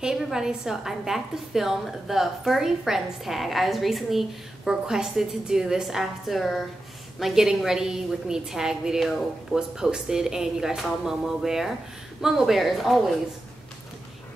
Hey everybody, so I'm back to film the Furry Friends tag. I was recently requested to do this after my getting ready with me tag video was posted and you guys saw Momo Bear. Momo Bear is always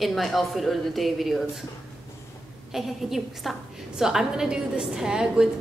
in my outfit of the day videos. Hey, hey, hey, you, stop. So I'm gonna do this tag with,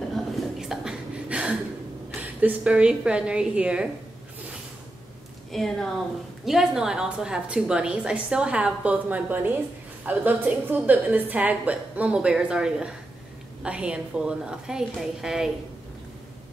uh, stop. this furry friend right here. And um, you guys know I also have two bunnies. I still have both my bunnies. I would love to include them in this tag, but Momo Bear is already a, a handful enough. Hey, hey, hey.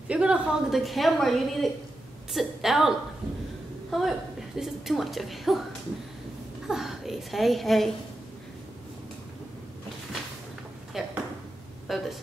If you're gonna hog the camera, you need to sit down. Oh, this is too much. of Okay. hey, hey. Here, load this.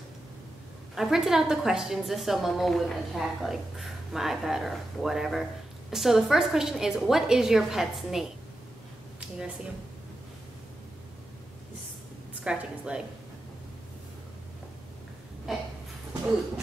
I printed out the questions just so Momo wouldn't attack like my iPad or whatever. So the first question is, what is your pet's name? You guys see him? He's scratching his leg. Hey, Ooh.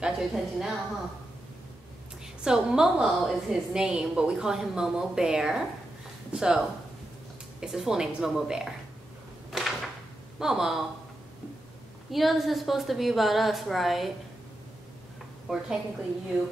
Got your attention now, huh? So Momo is his name, but we call him Momo Bear. So, it's his full name is Momo Bear. Momo, you know this is supposed to be about us, right? Or technically you.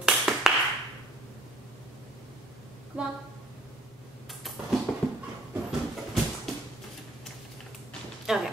Come on. Okay.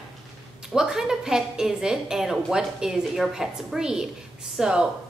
What kind of pet is it and what is your pet's breed? So,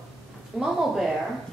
Momo Bear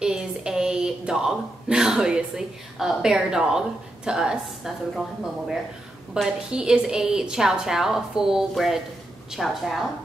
is a dog, obviously, a bear dog to us. That's what we call him, Momo Bear. But he is a chow chow, a full bred chow chow,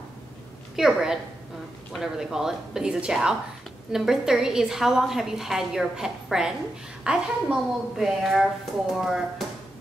purebred, uh, whatever they call it, but he's a chow. Number three is how long have you had your pet friend? I've had Momo Bear for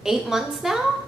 eight months now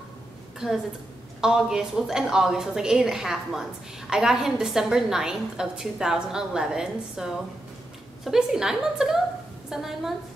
because it's August, well it's end August, so it's like eight and a half months. I got him December 9th of 2011, so so basically nine months ago? Is that nine months?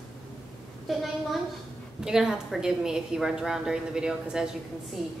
Is it nine months? You're gonna have to forgive me if he runs around during the video because as you can see,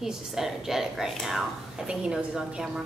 he's just energetic right now. I think he knows he's on camera.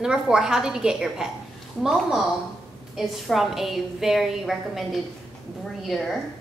Number four, how did you get your pet? Momo is from a very recommended breeder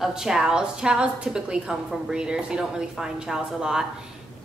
of chows. Chows typically come from breeders. You don't really find chows a lot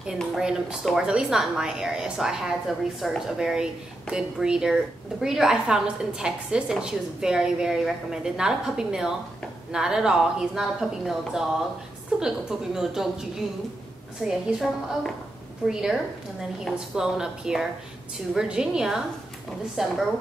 in random stores, at least not in my area. So I had to research a very good breeder. The breeder I found was in Texas and she was very, very recommended. Not a puppy mill, not at all. He's not a puppy mill dog. Looks like a puppy mill dog to you. So yeah, he's from a breeder and then he was flown up here to Virginia in December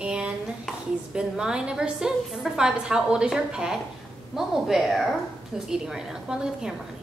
and he's been mine ever since. Number five is how old is your pet? Momo Bear, who's eating right now. Come on, look at the camera, honey.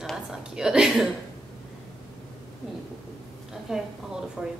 No, that's not cute. okay, I'll hold it for you.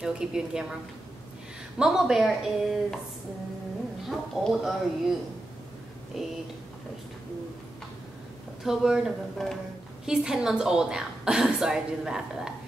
It'll keep you in camera. Momo Bear is, mm, how old are you? Eight, first two, October, November. He's 10 months old now. Sorry, I do the math for that.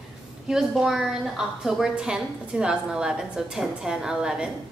He was born October 10th, 2011, so 10, 10, 11.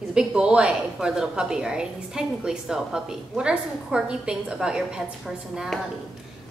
He's a big boy for a little puppy, right? He's technically still a puppy. What are some quirky things about your pet's personality?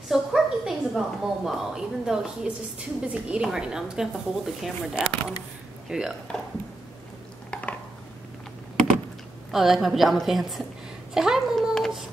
So quirky things about Momo, even though he is just too busy eating right now. I'm just gonna have to hold the camera down. Here we go. Oh, I like my pajama pants. Say hi, Momos.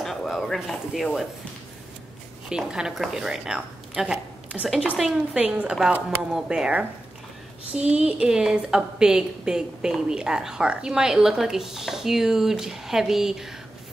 Oh, well, we're gonna have to deal with being kind of crooked right now. Okay. So interesting things about Momo Bear. He is a big, big baby at heart. He might look like a huge, heavy,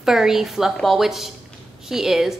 furry fluff ball, which he is,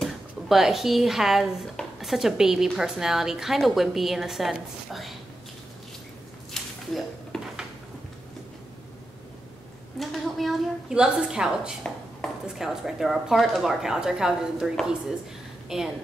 but he has such a baby personality, kind of wimpy in a sense. Okay. Yeah. Not gonna help me out here? He loves his couch. This couch right there, a part of our couch. Our couch is in three pieces. And,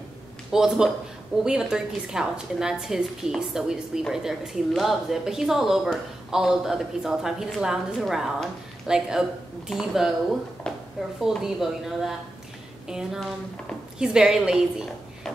well, it's well, we have a three-piece couch, and that's his piece that we just leave right there because he loves it. But he's all over all of the other pieces all the time. He just lounges around like a Devo, or a full Devo, you know that? And um, he's very lazy.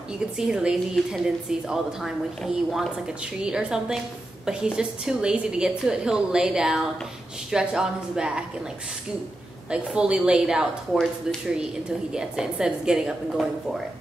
You can see his lazy tendencies all the time when he wants like a treat or something, but he's just too lazy to get to it. He'll lay down, stretch on his back, and like scoot, like fully laid out towards the treat until he gets it instead of just getting up and going for it.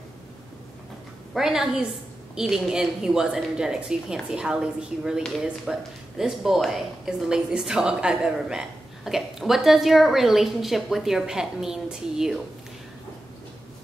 Right now he's eating and he was energetic, so you can't see how lazy he really is, but this boy is the laziest dog I've ever met. Okay, what does your relationship with your pet mean to you?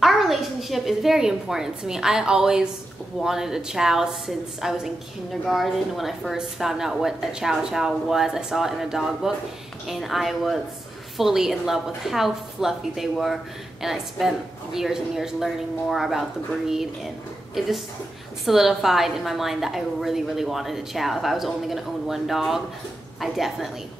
Our relationship is very important to me. I always wanted a chow since I was in kindergarten when I first found out what a chow chow was. I saw it in a dog book and I was fully in love with how fluffy they were and I spent years and years learning more about the breed and it just solidified in my mind that I really really wanted a chow. If I was only going to own one dog, I definitely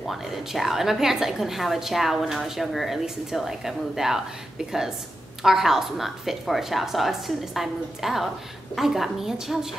wanted a chow. And my parents I couldn't have a chow when I was younger, at least until like I moved out because our house was not fit for a chow. So as soon as I moved out, I got me a chow chow.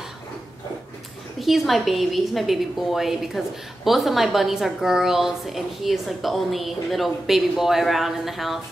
He's my baby, he's my baby boy because both of my bunnies are girls and he is like the only little baby boy around in the house.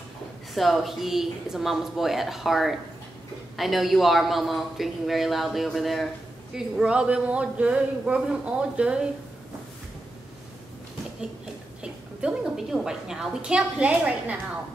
So he is a mama's boy at heart. I know you are, Momo, drinking very loudly over there. Just rub him all day, rub him all day hey, hey, hey, I'm filming a video right now. We can't play right now.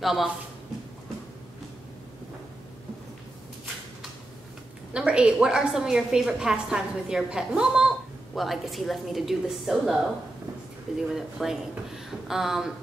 Momo. Number eight, what are some of your favorite pastimes with your pet? Momo! Well, I guess he left me to do this solo. He's too busy with it playing. Um,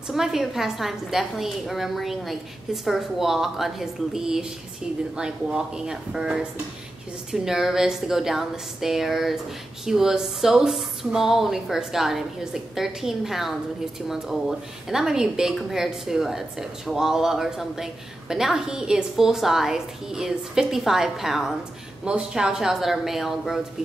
some of my favorite pastimes is definitely remembering like his first walk on his leash because he didn't like walking at first. And he was just too nervous to go down the stairs. He was so small when we first got him. He was like 13 pounds when he was two months old. And that might be big compared to, I'd say, a Chihuahua or something. But now he is full sized. He is 55 pounds. Most Chow Chows that are male grow to be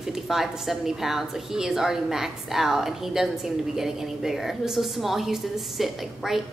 55 to 70 pounds. So he is already maxed out and he doesn't seem to be getting any bigger. He was so small, he used to just sit like right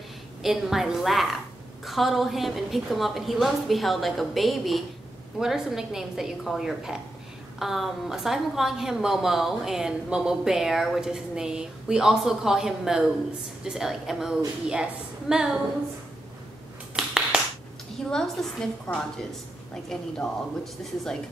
in my lap cuddle him and pick him up and he loves to be held like a baby what are some nicknames that you call your pet? Um, aside from calling him Momo and Momo Bear, which is his name, we also call him Moes, just like M-O-E-S, Moes. He loves to sniff crotches, like any dog, which this is like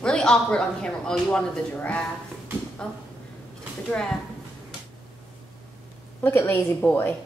really awkward on camera. Oh, you wanted the giraffe. Oh, the giraffe. Look at lazy boy.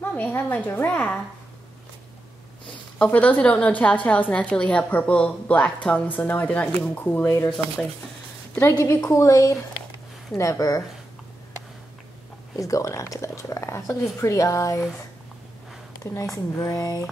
Mommy, I have my giraffe. Oh, for those who don't know, Chow Chows naturally have purple black tongues, so no, I did not give him Kool-Aid or something. Did I give you Kool-Aid? Never. He's going after that giraffe. Look at his pretty eyes. They're nice and gray.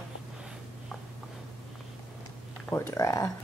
Poor giraffe.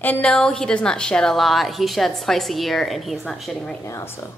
And no, he does not shed a lot. He sheds twice a year, and he's not shedding right now, so.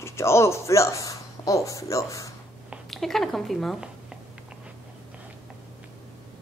Just all fluff. All fluff. You're kind of comfy, Mo.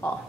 Oh.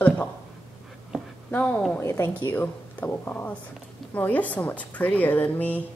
Other paw. No, yeah, thank you. Double paws. Well, you're so much prettier than me.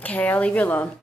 okay, I'll leave you alone.